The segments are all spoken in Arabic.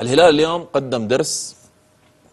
الهلال اليوم قدم درس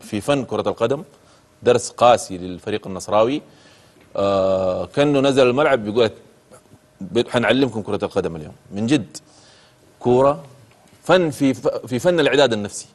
في فن كرة القدم درس قاسي للفريق النصراوي. آه كأنه نزل الملعب بيقول حنعلمكم كرة القدم اليوم. من جد كورة فن في في فن الإعداد النفسي.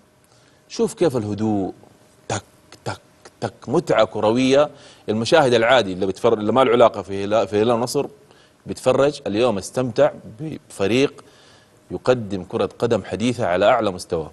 شوف كيف الهدوء. تك تك تك. متعة كروية. المشاهد العادي اللي بتفرج اللي ما له علاقة في هلال في هلال النصر بيتفرج اليوم استمتع بفريق يقدم كرة قدم حديثة على أعلى مستوى.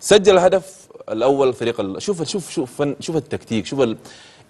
سجل الهدف الأول فريق. شوف شوف شوف شوف التكتيك شوف ال...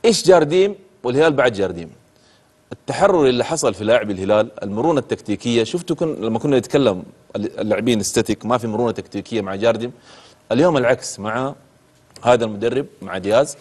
إيش جارديم والهلال بعد جارديم. التحرر اللي حصل في لاعب الهلال المرونة التكتيكية شفتوا كن لما كنا نتكلم اللاعبين استاتيك ما في مرونة تكتيكية مع جاردم اليوم العكس مع هذا المدرب مع دياز.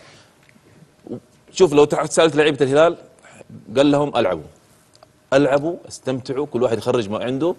شوف لو سألت لعيبة الهلال قال لهم ألعبوا. ألعبوا استمتعوا كل واحد يخرج ما عنده.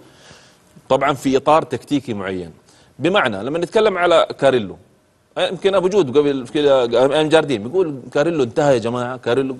طبعا في إطار تكتيكي معين. بمعنى لما نتكلم على كاريلو يمكن أبو جود قبل كذا أيام جاردين بيقول كاريلو انتهى يا جماعة كاريلو.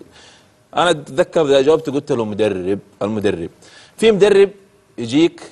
أنا أتذكر إذا جاوبت قلت له مدرب المدرب. في مدرب يجيك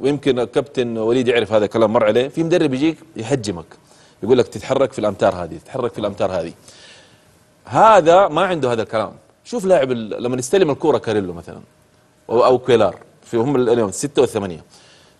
ويمكن الكابتن وليد يعرف هذا الكلام مر عليه في مدرب يجيك يهجمك يقول لك تتحرك في الأمتار هذه تتحرك في الأمتار هذه. هذا ما عنده هذا الكلام. شوف لاعب لما يستلم الكورة كاريلو مثلا أو كويلار في هم اليوم السته والثمانيه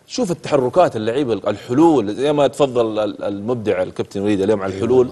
شوف التحركات اللعيبة الحلول زي ما تفضل ال- المبدع الكابتن وليد اليوم على الحلول.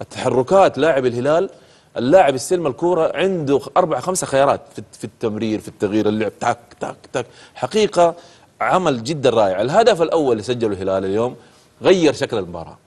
التحركات لاعب الهلال اللاعب يستلم الكورة عنده أربع خمسة خيارات في التمرير في التغيير اللعب تاك تاك تاك حقيقة عمل جدا رائع. الهدف الأول اللي سجله الهلال اليوم غير شكل المباراة.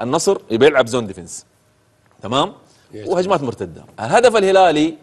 النصر يبي يلعب zone defense. تمام؟ وهجمات مرتدة. الهدف الهلالي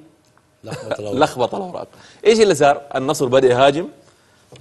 الأول. لخبط الأوراق. إيش اللي صار؟ النصر بدأ يهاجم.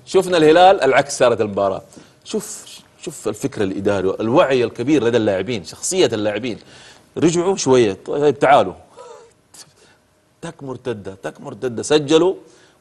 شفنا الهلال العكس صارت المباراة. شوف شوف الفكر الإداري الوعي الكبير لدى اللاعبين شخصية اللاعبين. رجعوا شوية. طيب تعالوا. تك مرتدة تك مرتدة. سجلوا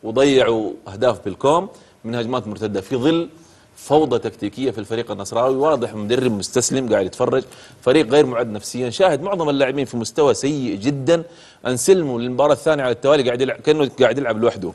وضيعوا أهداف بالكوم. من هجمات مرتدة في ظل فوضى تكتيكية في الفريق النصراوي. واضح مدرب مستسلم قاعد يتفرج. فريق غير معد نفسيا. شاهد معظم اللاعبين في مستوى سيء جدا. انسلموا للمباراة الثانية على التوالي قاعد يلعب كأنه قاعد يلعب لوحده.